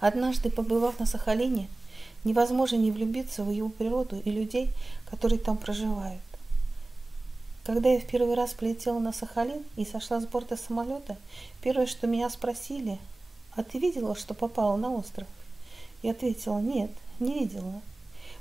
Однажды, побывав на Сахалине, невозможно не влюбиться в его природу и людей, которые там проживают. Когда я в первый раз полетела на Сахалин и сошла с борта самолета, первое, что меня спросили, а ты видела, что попала на остров? Я ответила, нет, не видела.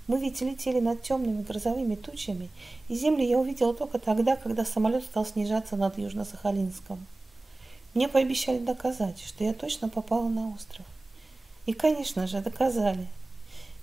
Мы ведь летели над темными грозовыми тучами, и землю я увидела только тогда, когда самолет стал снижаться над Южно-Сахалинском. Мне пообещали доказать, что я точно попала на остров. И, конечно же, доказали.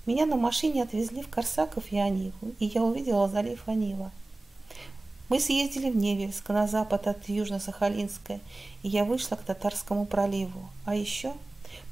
Меня на машине отвезли в Корсаков и Аниву, и я увидела залив Анива. Мы съездили в Невельск на запад от Южно-Сахалинска, и я вышла к Татарскому проливу. А еще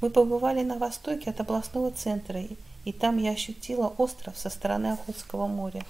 мы побывали на востоке от областного центра, и там я ощутила остров со стороны Охотского моря.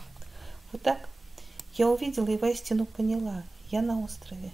Вот так я увидела и воистину поняла, я на острове.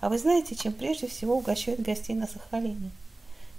А вы знаете, чем прежде всего угощают гостей на Сахалине?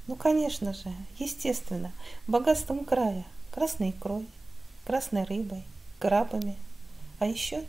Ну, конечно же, естественно, богатством края, красной икрой, красной рыбой, крабами, а еще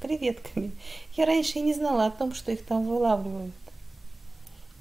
креветками. Я раньше и не знала о том, что их там вылавливают.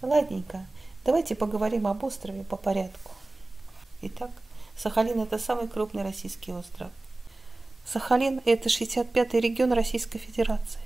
Ладненько, давайте поговорим об острове по порядку. Итак, Сахалин – это самый крупный российский остров. Сахалин – это 65-й регион Российской Федерации.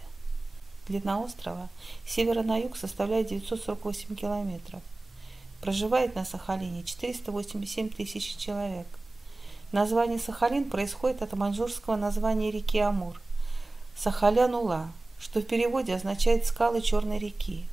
Длина острова с севера на юг составляет 948 километров. Проживает на Сахалине 487 тысяч человек. Название Сахалин происходит от маньчжурского названия реки Амур – Сахалян-Ула, что в переводе означает «скалы Черной реки».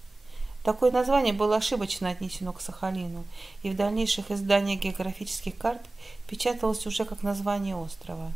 Такое название было ошибочно отнесено к Сахалину, и в дальнейших изданиях географических карт печаталось уже как название острова.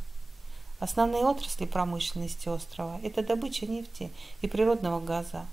Основные отрасли промышленности острова – это добыча нефти и природного газа,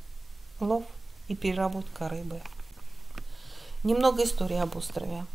лов и переработка рыбы. Немного истории об острове.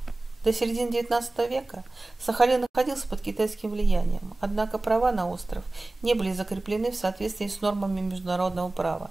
До середины XIX века Сахалин находился под китайским влиянием, однако права на остров не были закреплены в соответствии с нормами международного права.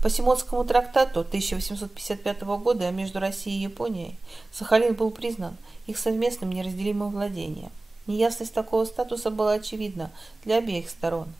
По Симонскому трактату 1855 года между Россией и Японией Сахалин был признан их совместным неразделимым владением. Неясность такого статуса была очевидна для обеих сторон.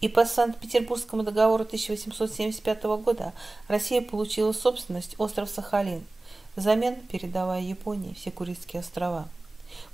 И по Санкт-Петербургскому договору 1875 года Россия получила собственность остров Сахалин – взамен передавая Японии все Курильские острова.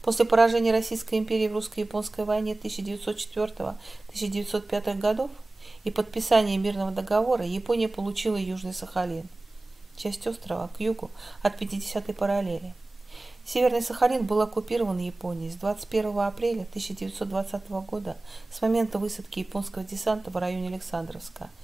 После поражения Российской империи в русско-японской войне 1904-1905 годов и подписания мирного договора Япония получила Южный Сахалин, часть острова к югу от 50-й параллели. Северный Сахалин был оккупирован Японией с 21 апреля 1920 года с момента высадки японского десанта в районе Александровска –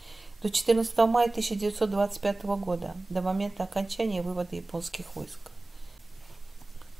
до 14 мая 1925 года, до момента окончания вывода японских войск.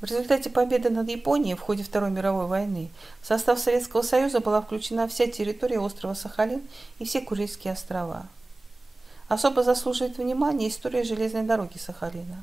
В результате победы над Японией в ходе Второй мировой войны в состав Советского Союза была включена вся территория острова Сахалин и все Курильские острова. Особо заслуживает внимания история железной дороги Сахалина.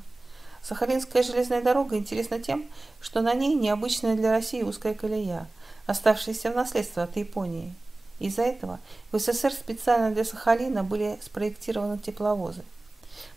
Сахалинская железная дорога интересна тем, что на ней необычная для России узкая колея, оставшаяся в наследство от Японии – из-за этого в СССР специально для Сахалина были спроектированы тепловозы.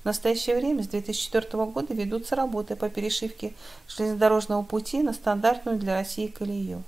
В настоящее время с 2004 года ведутся работы по перешивке железнодорожного пути на стандартную для России колею.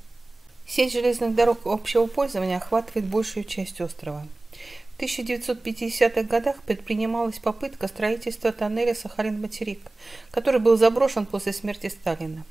Сеть железных дорог общего пользования охватывает большую часть острова. В 1950-х годах предпринималась попытка строительства тоннеля Сахалин-Материк, который был заброшен после смерти Сталина.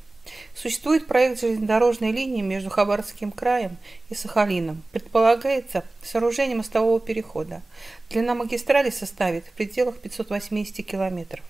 Существует проект железнодорожной линии между Хабаровским краем и Сахалином. Предполагается сооружение мостового перехода. Длина магистрали составит в пределах 580 километров.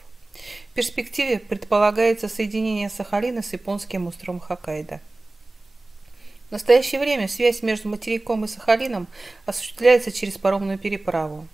В перспективе предполагается соединение Сахалина с японским островом Хоккайдо. В настоящее время связь между материком и Сахалином осуществляется через паромную переправу.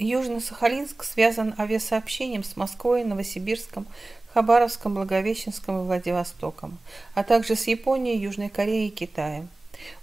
Южно-Сахалинск связан авиасообщением с Москвой, Новосибирском, Хабаровском, Благовещенском и Владивостоком, а также с Японией, Южной Кореей и Китаем.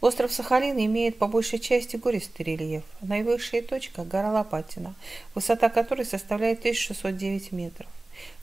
Остров Сахалин имеет по большей части гористый рельеф. Наивысшая точка – гора Лопатина, высота которой составляет 1609 метров.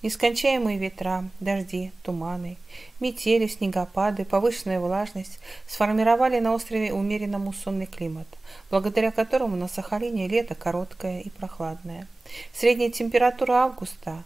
Нескончаемые ветра, дожди, туманы, метели, снегопады, повышенная влажность сформировали на острове умеренно муссонный климат, благодаря которому на Сахалине лето короткое и прохладное. Средняя температура августа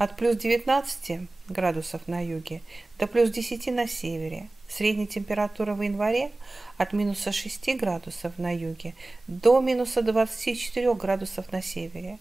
от плюс 19 градусов на юге до плюс 10 на севере. Средняя температура в январе от минуса 6 градусов на юге до минуса 24 градусов на севере.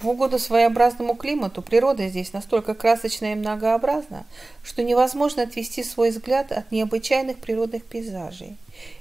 В угоду своеобразному климату природа здесь настолько красочна и многообразна, что невозможно отвести свой взгляд от необычайных природных пейзажей.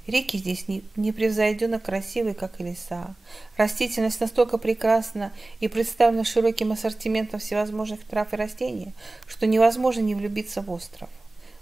Реки здесь непревзойденно красивые, как и леса. Растительность настолько прекрасна и представлена широким ассортиментом всевозможных трав и растений, что невозможно не влюбиться в остров.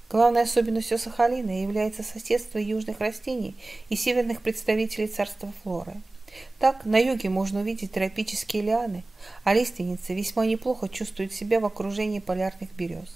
Главной особенностью Сахалина является соседство южных растений и северных представителей царства флоры. Так, на юге можно увидеть тропические лианы, а лиственницы весьма неплохо чувствуют себя в окружении полярных берез.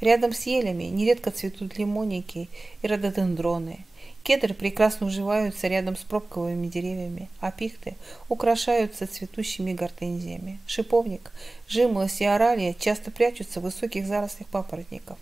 Рядом с елями нередко цветут лимонники и рододендроны. Кедры прекрасно уживаются рядом с пробковыми деревьями, а пихты украшаются цветущими гортензиями. Шиповник, жимолость и оралия часто прячутся в высоких зарослях папоротников.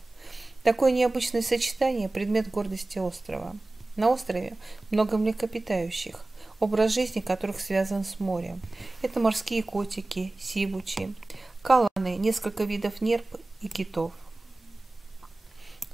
Такое необычное сочетание – предмет гордости острова. На острове много млекопитающих, образ жизни которых связан с морем. Это морские котики, сибучи, каланы, несколько видов нерп и китов.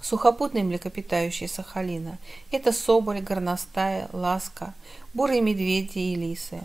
Сухопутные млекопитающие Сахалина – это соболь, горностая, ласка, бурые медведи и лисы.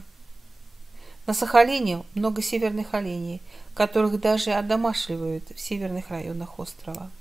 На Сахалине много северных оленей, которых даже одомашливают в северных районах острова.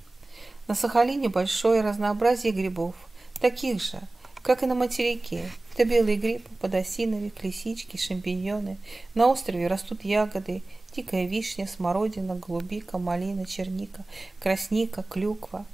На Сахалине большое разнообразие грибов, таких же, как и на материке. Это белый гриб, подосиновик, лисички, шампиньоны. На острове растут ягоды, дикая вишня, смородина, голубика, малина, черника, красника, клюква.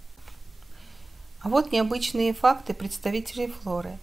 А вот необычные факты представителей флоры.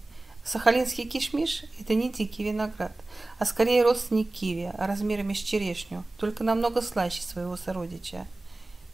Сахалинский кишмиш – это не дикий виноград, а скорее родственник киви, размерами с черешню, только намного слаще своего сородича –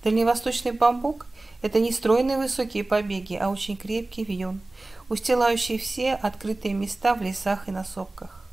Дальневосточный бамбук – это не стройные высокие побеги, а очень крепкий вьюн, устилающий все открытые места в лесах и на сопках.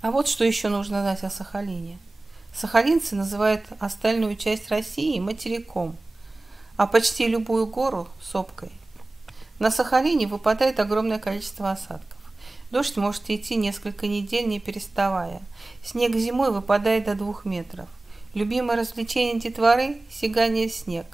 А вот что еще нужно знать о Сахалине. Сахалинцы называют остальную часть России материком, а почти любую гору – сопкой. На Сахалине выпадает огромное количество осадков. Дождь может идти несколько недель, не переставая. Снег зимой выпадает до двух метров. Любимое развлечение детворы – сигание в снег.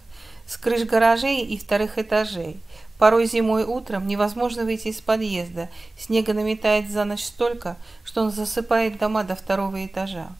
С крыш гаражей и вторых этажей. Порой зимой утром невозможно выйти из подъезда. Снега наметает за ночь столько, что он засыпает дома до второго этажа.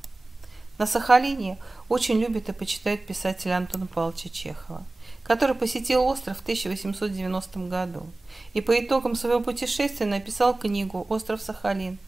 На Сахалине очень любит и почитает писатель Антона Павловича Чехова, который посетил остров в 1890 году и по итогам своего путешествия написал книгу «Остров Сахалин»,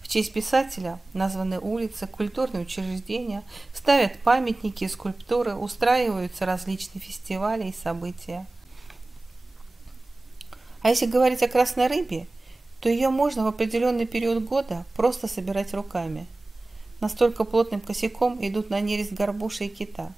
в честь писателя названы улицы, культурные учреждения, ставят памятники и скульптуры, устраиваются различные фестивали и события. А если говорить о красной рыбе, то ее можно в определенный период года просто собирать руками. Настолько плотным косяком идут на нерест горбуши и кита.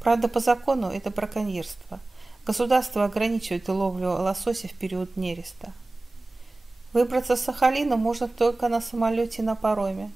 Правда, по закону это браконьерство. Государство ограничивает ловлю лосося в период нереста. Выбраться с Сахалина можно только на самолете и на пароме.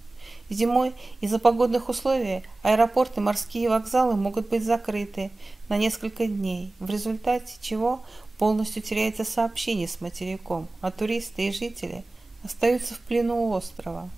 Зимой из-за погодных условий аэропорты, морские вокзалы могут быть закрыты на несколько дней, в результате чего полностью теряется сообщение с материком, а туристы и жители остаются в плену у острова.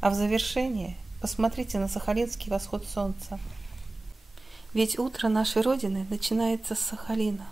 А в завершение посмотрите на сахалинский восход солнца. Ведь утро нашей Родины начинается с Сахалина.